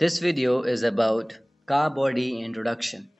This video is about car body introduction.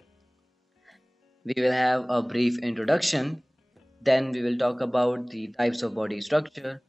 We will have a brief introduction, then we will talk about the types of body structure,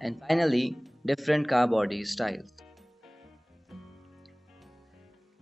and finally, different car body styles.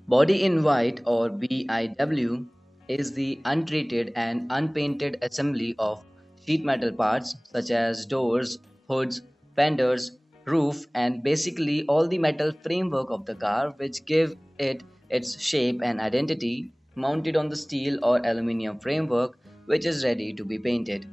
Body in white or BIW is the untreated and unpainted assembly of sheet metal parts such as doors, hoods, fenders, roof and basically all the metal framework of the car which give it its shape and identity mounted on the steel or aluminium framework which is ready to be painted.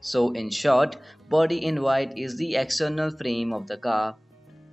So in short, body in white is the external frame of the car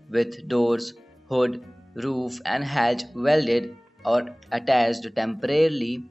with doors, hood, roof and hatch welded or attached temporarily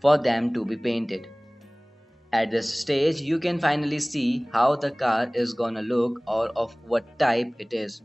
for them to be painted. At this stage, you can finally see how the car is gonna look or of what type it is.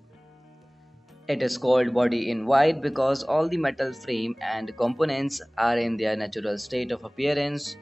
It is called body in white because all the metal frame and components are in their natural state of appearance,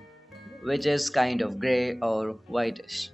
which is kind of grey or whitish.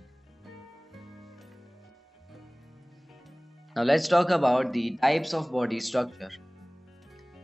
Now let's talk about the types of body structure.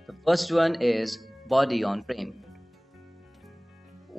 The first one is body on frame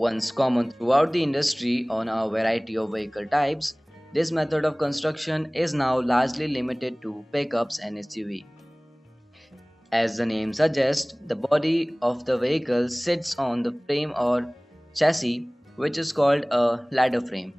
once common throughout the industry on a variety of vehicle types, this method of construction is now largely limited to pickups and SUV. As the name suggests, the body of the vehicle sits on the frame or chassis, which is called a ladder frame.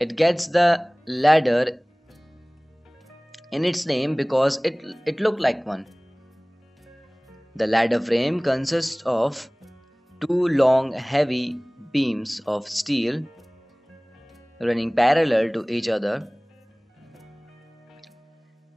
It gets the ladder in its name because it, it looked like one. The ladder frame consists of two long heavy beams of steel running parallel to each other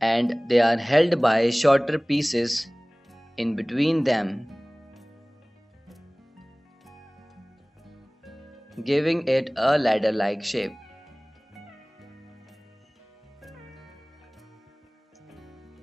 and they are held by shorter pieces in between them giving it a ladder like shape.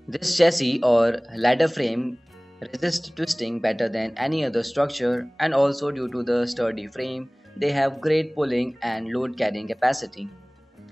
This chassis or ladder frame resist twisting better than any other structure and also due to the sturdy frame they have great pulling and load carrying capacity.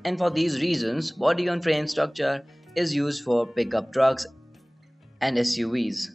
And for these reasons, body on frame structure is used for pickup trucks and SUVs.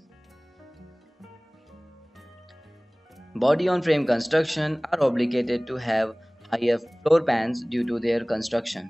Body on frame construction are obligated to have higher floor pans due to their construction.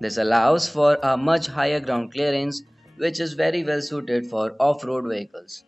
This allows for a much higher ground clearance which is very well suited for off-road vehicles.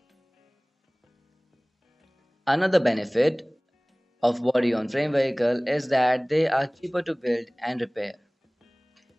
Another benefit of body on frame vehicle is that they are cheaper to build and repair.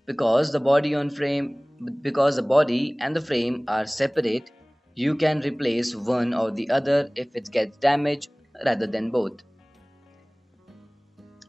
Because the body on frame because the body and the frame are separate, you can replace one or the other if it gets damaged rather than both.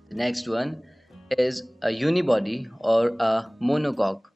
The next one is a unibody or a monocoque.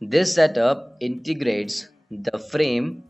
This setup integrates the frame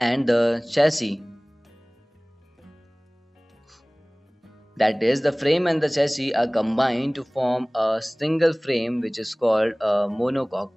and the chassis. That is, the frame and the chassis are combined to form a single frame which is called a monocoque.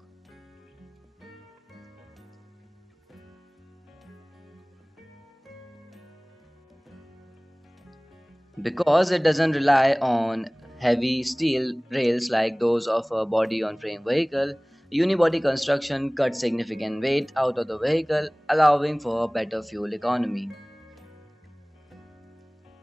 Because it doesn't rely on heavy steel rails like those of a body on frame vehicle, Unibody construction cuts significant weight out of the vehicle, allowing for better fuel economy.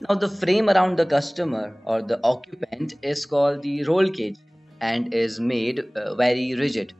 Now, the frame around the customer or the occupant is called the roll cage and is made uh, very rigid.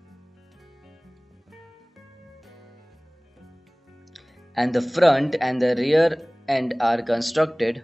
And the front and the rear end are constructed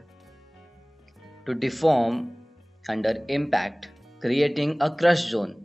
to deform under impact, creating a crush zone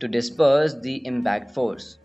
to disperse the impact force.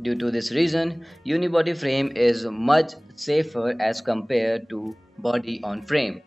Due to this reason, unibody frame is much safer as compared to body on frame.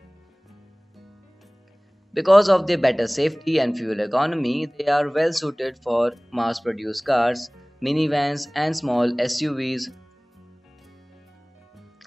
Because of their better safety and fuel economy, they are well suited for mass produced cars, minivans, and small SUVs,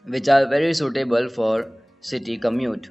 which are very suitable for city commute.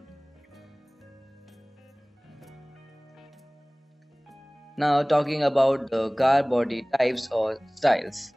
Now talking about the car body types or styles.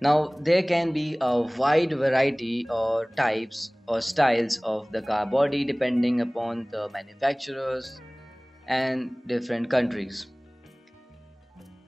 Now there can be a wide variety or types or styles of the car body depending upon the manufacturers and different countries.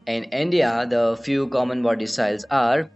In India, the few common body styles are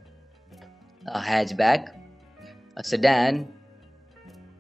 a hatchback, a sedan,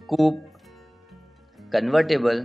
coupe, convertible,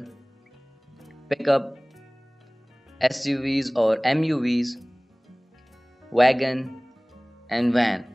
pickup, SUVs or MUVs, wagon, and van.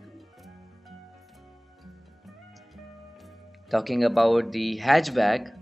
Talking about the hatchback,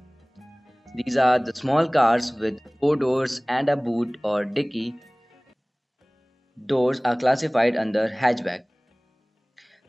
these are the small cars with four doors and a boot or dicky. Doors are classified under hatchback.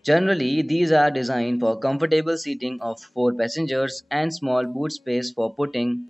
Generally, these are designed for comfortable seating of four passengers and small boot space for putting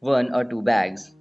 one or two bags.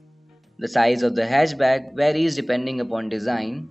The size of the hatchback varies depending upon design.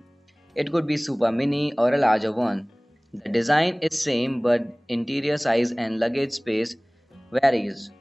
It could be super mini or a larger one. The design is same but interior size and luggage space varies.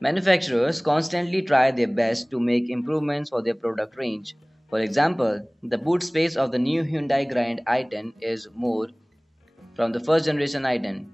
Manufacturers constantly try their best to make improvements for their product range. For example, the boot space of the new Hyundai Grand i10 is more from the first generation i10.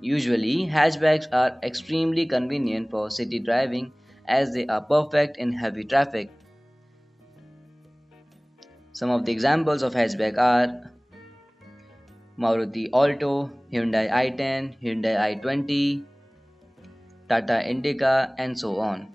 Usually, hatchbacks are extremely convenient for city driving as they are perfect in heavy traffic. Some of the examples of hatchback are Maruti Alto, Hyundai i10, Hyundai i20, Tata Indica, and so on.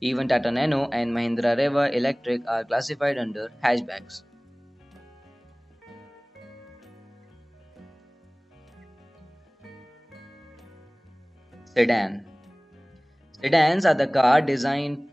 Even Tata Nano and Mahindra Reva Electric are classified under hatchbacks. Sedan Sedans are the car designed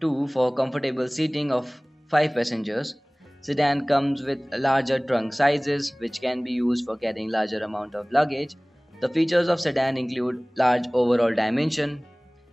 to for comfortable seating of 5 passengers. Sedan comes with larger trunk sizes which can be used for carrying larger amount of luggage. The features of sedan include large overall dimension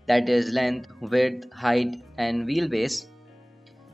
that is length, width, height and wheelbase.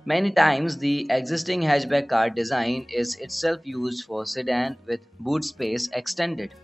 Many times the existing hatchback car design is itself used for sedan with boot space extended.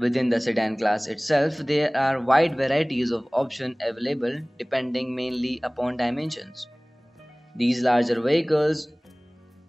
Within the sedan class itself, there are wide varieties of options available depending mainly upon dimensions. These larger vehicles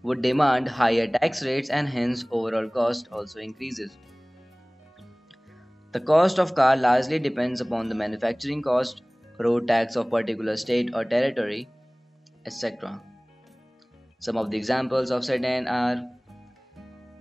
would demand higher tax rates and hence overall cost also increases. The cost of car largely depends upon the manufacturing cost, road tax of particular state or territory, etc. Some of the examples of sedan are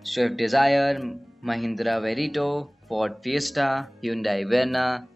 Swift Dzire, Mahindra Verito, Ford Fiesta, Hyundai Verna,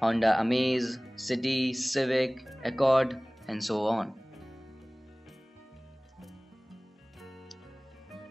Honda Amaze, City, Civic, Accord, and so on.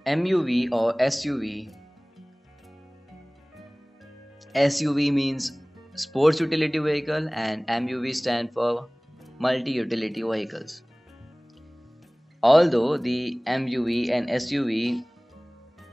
MUV or SUV. SUV means Sports Utility Vehicle and MUV stand for Multi Utility Vehicles. Although the MUV and SUV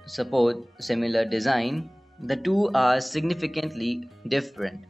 support similar design, the two are significantly different.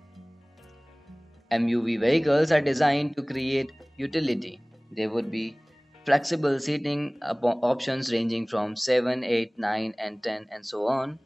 MUV vehicles are designed to create utility. They would be flexible seating options ranging from 7, 8, 9, and 10, and so on.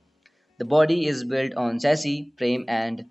The body is built on chassis frame and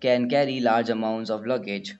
can carry large amounts of luggage.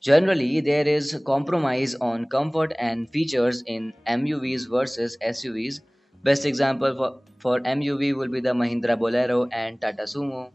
Generally, there is compromise on comfort and features in MUVs versus SUVs. Best example for, for MUV will be the Mahindra Bolero and Tata Sumo.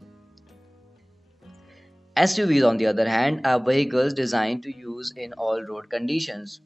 SUVs, on the other hand, are vehicles designed to use in all road conditions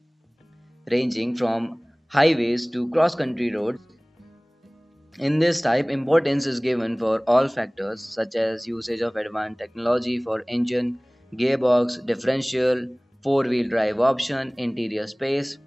ranging from highways to cross country roads. In this type, importance is given for all factors such as usage of advanced technology for engine, gearbox, differential, four wheel drive option, interior space.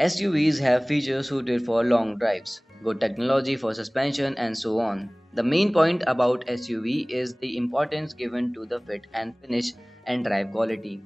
SUVs have features suited for long drives, good technology for suspension, and so on. The main point about SUV is the importance given to the fit and finish and drive quality.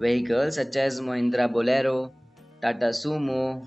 Vehicles such as Mahindra Bolero, Tata Sumo,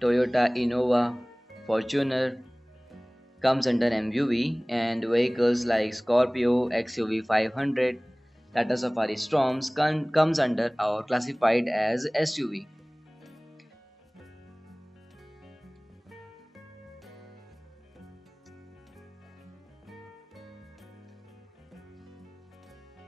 Toyota Innova, Fortuner comes under MUV and vehicles like Scorpio, XUV 500, Tata Safari Storms comes under or classified as SUV.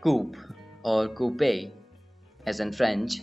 Coupe or coupe as in French.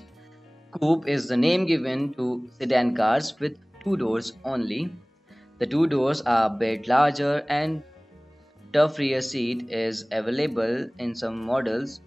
Coupe is the name given to sedan cars with two doors only. The two doors are a bit larger and tough rear seat is available in some models.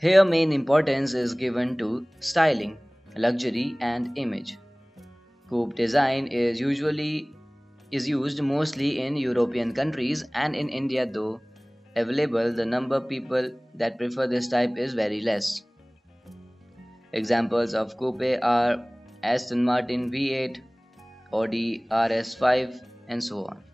Here, main importance is given to styling, luxury, and image. Coupe design is usually is used mostly in European countries and in India though available the number of people that prefer this type is very less. Examples of coupe are Aston Martin V8, Audi RS5 and so on.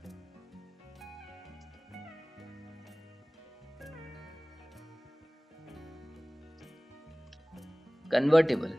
Convertible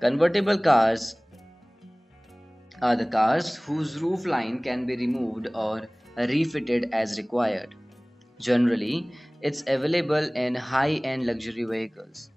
Convertible cars are the cars whose roof line can be removed or refitted as required. Generally, it's available in high end luxury vehicles.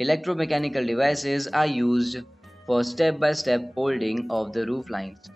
Electromechanical devices are used for step by step folding of the roof lines.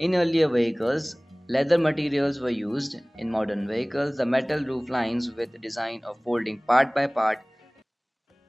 In earlier vehicles, leather materials were used. In modern vehicles, the metal roof lines with design of folding part by part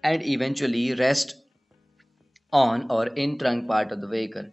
and eventually rest on or in trunk part of the vehicle.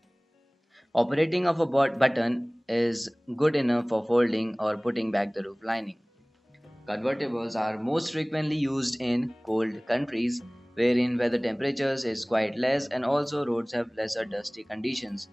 Operating of a button is good enough for folding or putting back the roof lining. Convertibles are most frequently used in cold countries wherein weather temperatures is quite less and also roads have lesser dusty conditions.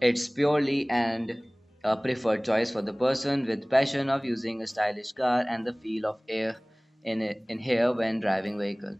It's purely and a preferred choice for the person with passion of using a stylish car and the feel of air in, in here when driving vehicle.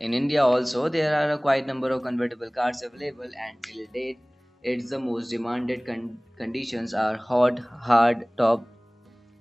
In India also there are a quite number of convertible cars available and till date its the most demanded con- conditions are hot, hard top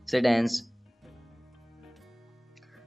sedans.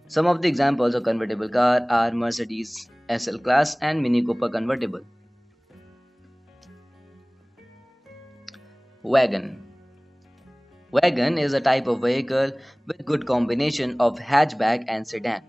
Some of the examples of convertible car are Mercedes SL Class and Mini Cooper convertible. Wagon Wagon is a type of vehicle with good combination of hatchback and sedan.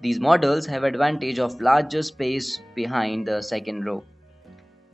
These models have advantage of larger space behind the second row.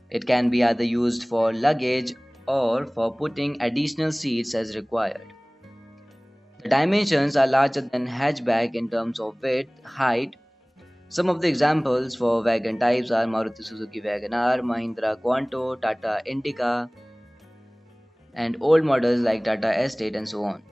It can be either used for luggage or for putting additional seats as required. The dimensions are larger than hatchback in terms of width, height. Some of the examples for wagon types are Maruti Suzuki WagonR, Mahindra Quanto, Tata Indica, and old models like Tata Estate and so on.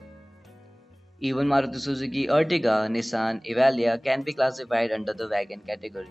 Even Maruti Suzuki Ertiga, Nissan Evalia can be classified under the wagon category.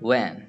Van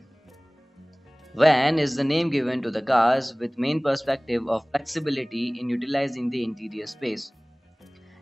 Van is the name given to the cars with main perspective of flexibility in utilizing the interior space.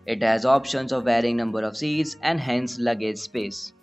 It has options of varying number of seats and hence luggage space.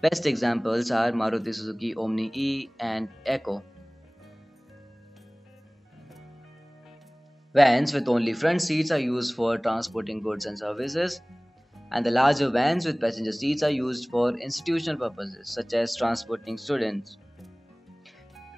Best examples are Maruti Suzuki Omni E and Eeco. Vans with only front seats are used for transporting goods and services and the larger vans with passenger seats are used for institutional purposes such as transporting students.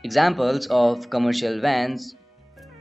Examples of commercial vans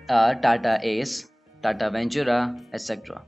are Tata Ace, Tata Ventura, etc.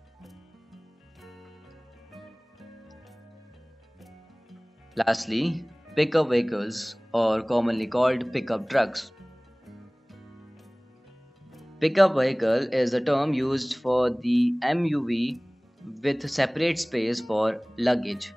Lastly, pickup vehicles or commonly called pickup trucks. Pickup vehicle is a term used for the MUV with separate space for luggage.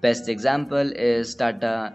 Best example is Tata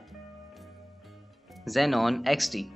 Xenon XT.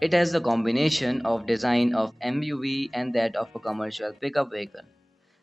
It has the combination of design of MUV and that of a commercial pickup vehicle.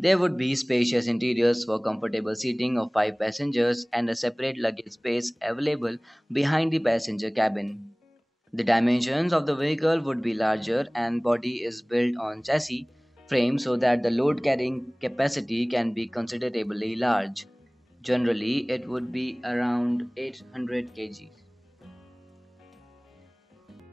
There would be spacious interiors for comfortable seating of 5 passengers and a separate luggage space available behind the passenger cabin. The dimensions of the vehicle would be larger and body is built on chassis frame so that the load carrying capacity can be considerably large. Generally, it would be around 800 kg.